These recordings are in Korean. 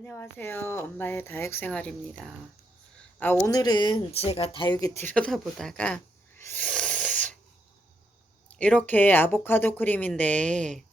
안녕하세요. 엄마의 다육 생활입니다. 아, 오늘은 제가 다육이 들여다보다가 이렇게 아보카도 크림인데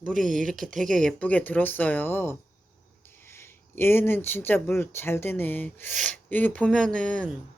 물이 이렇게 되게 예쁘게 들었어요. 얘는 진짜 물 잘 되네. 여기 보면은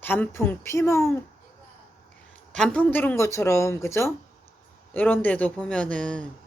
단풍, 피멍, 단풍 들은 것처럼, 그죠? 이런 데도 보면은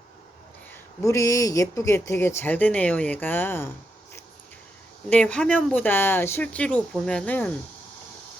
물이 예쁘게 되게 잘 되네요, 얘가. 근데 화면보다 실제로 보면은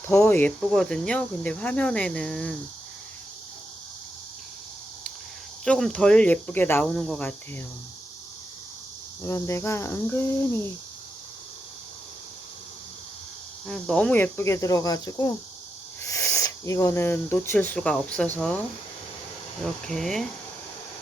더 예쁘거든요. 근데 화면에는 조금 덜 예쁘게 나오는 것 같아요. 그런 데가 은근히 아, 너무 예쁘게 들어가지고 이거는 놓칠 수가 없어서 이렇게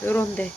요런데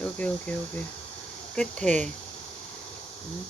여기 여기 여기. 끝에. 음.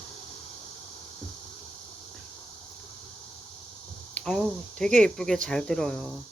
아우 되게 예쁘게 잘 들어요.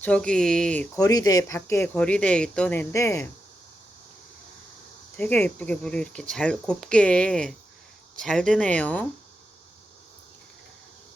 저기 거리대 밖에 거리대에 있던 애인데 되게 예쁘게 물이 이렇게 잘 곱게 잘 드네요.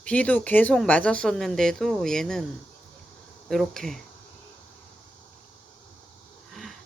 비도 계속 맞았었는데도 얘는 이렇게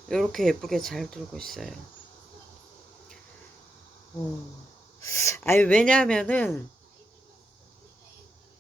이렇게 예쁘게 잘 들고 있어요. 오. 아니 왜냐하면은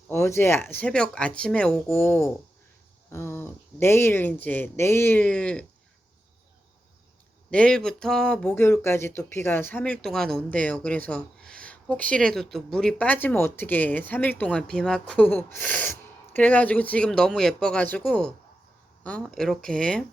어제 아- 새벽 아침에 오고 어, 내일 이제 내일 내일부터 목요일까지 또 비가 3일 동안 온대요. 그래서 혹시라도 또 물이 빠지면 어떻게 3일 동안 비 맞고 그래가지고 지금 너무 예뻐가지고 어 이렇게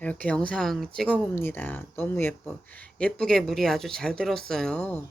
이렇게 영상 찍어 봅니다. 너무 예뻐. 예쁘게 물이 아주 잘 들었어요.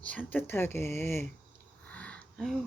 산뜻하게. 아유,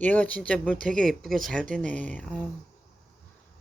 얘가 진짜 물 되게 예쁘게 잘 드네. 아유,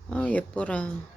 아 예뻐라.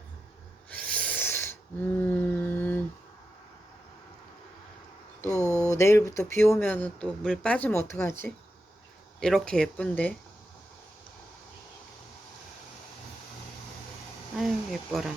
음, 또 내일부터 비 오면 또 물 빠지면 어떡하지? 이렇게 예쁜데. 아유 예뻐라.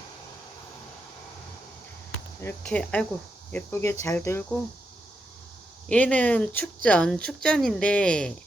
이렇게 아이고 예쁘게 잘 들고. 얘는 축전 축전인데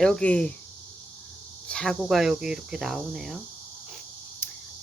여기 자구가 여기 이렇게 나오네요.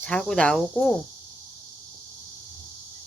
자구 나오고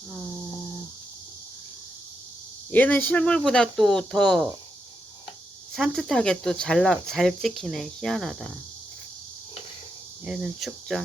어, 얘는 실물보다 또 더 산뜻하게 또 잘 잘 찍히네. 희한하다 얘는 축전.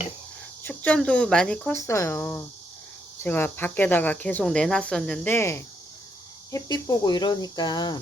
축전도 많이 컸어요. 제가 밖에다가 계속 내놨었는데 햇빛 보고 이러니까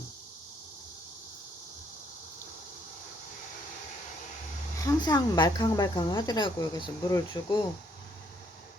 항상 말캉말캉 하더라고요. 그래서 물을 주고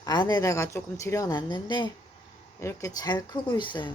안에다가 조금 들여놨는데 이렇게 잘 크고 있어요.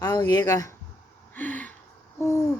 아우 얘가 오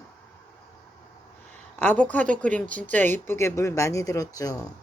아보카도 크림 진짜 이쁘게 물 많이 들었죠.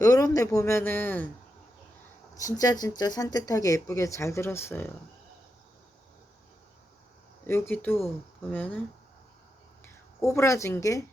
요런 데 보면은 진짜 진짜 산뜻하게 예쁘게 잘 들었어요. 여기도 보면은 꼬부라진 게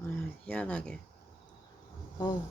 아, 희한하게 어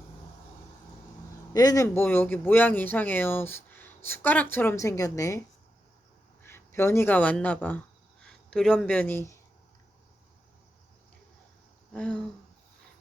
얘는 뭐 여기 모양이 이상해요. 숟가락처럼 생겼네. 변이가 왔나봐. 돌연변이. 아유,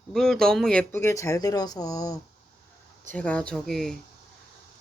물 너무 예쁘게 잘 들어서 제가 저기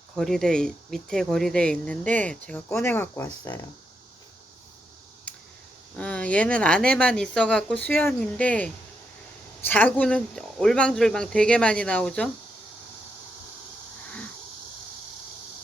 거리대 밑에 거리대에 있는데 제가 꺼내 갖고 왔어요. 어, 얘는 안에만 있어 갖고 수연인데 자구는 올망졸망 되게 많이 나오죠.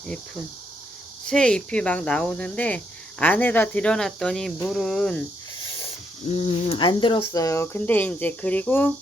잎은 새 잎이 막 나오는데 안에다 들여놨더니 물은 음, 안 들었어요. 근데 이제 그리고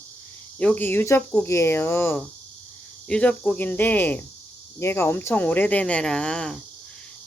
여기 유접곡이에요. 유접곡인데 얘가 엄청 오래된 애라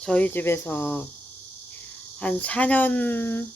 저희 집에서 한 4년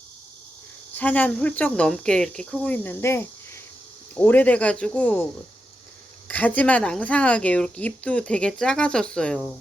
4년 훌쩍 넘게 이렇게 크고 있는데 오래돼 가지고 가지만 앙상하게 이렇게 잎도 되게 작아졌어요.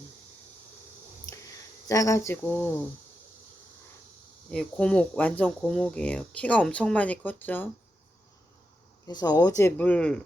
작아지고 예, 고목, 완전 고목이에요. 키가 엄청 많이 컸죠. 그래서 어제 물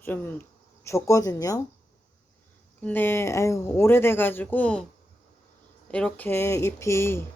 좀 줬거든요. 근데 아유 오래돼 가지고 이렇게 잎이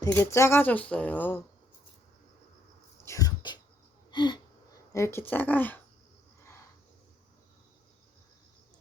되게 작아졌어요. 이렇게 이렇게 작아요.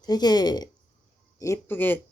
되게 예쁘게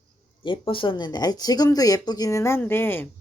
예뻤었는데 아니 지금도 예쁘기는 한데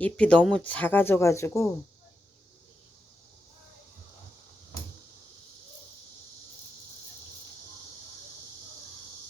잎이 너무 작아져 가지고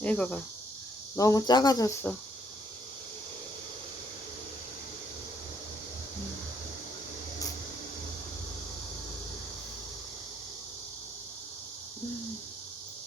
이거 봐. 너무 작아졌어.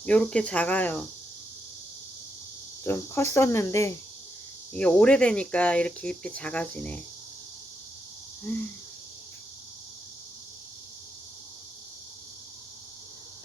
요렇게 작아요. 좀 컸었는데 이게 오래되니까 이렇게 잎이 작아지네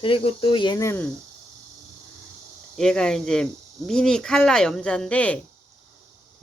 그리고 또 얘는 얘가 이제 미니 칼라 염자인데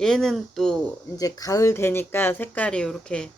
얘는 또 이제 가을 되니까 색깔이 이렇게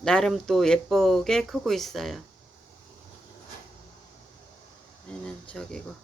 나름 또 예쁘게 크고 있어요. 얘는 저기고.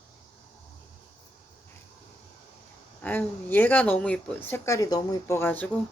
아유 얘가 너무 이뻐 색깔이 너무 이뻐가지고.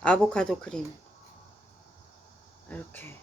아보카도 크림 이렇게.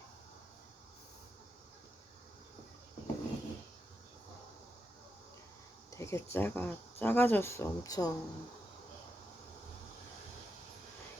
되게 작아 작아졌어 엄청.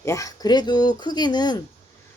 야 그래도 크기는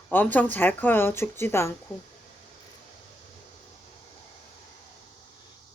엄청 잘 커요 죽지도 않고.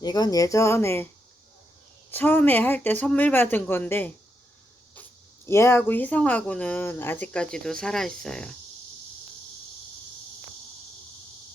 이건 예전에 처음에 할 때 선물 받은 건데 얘하고 희성하고는 아직까지도 살아 있어요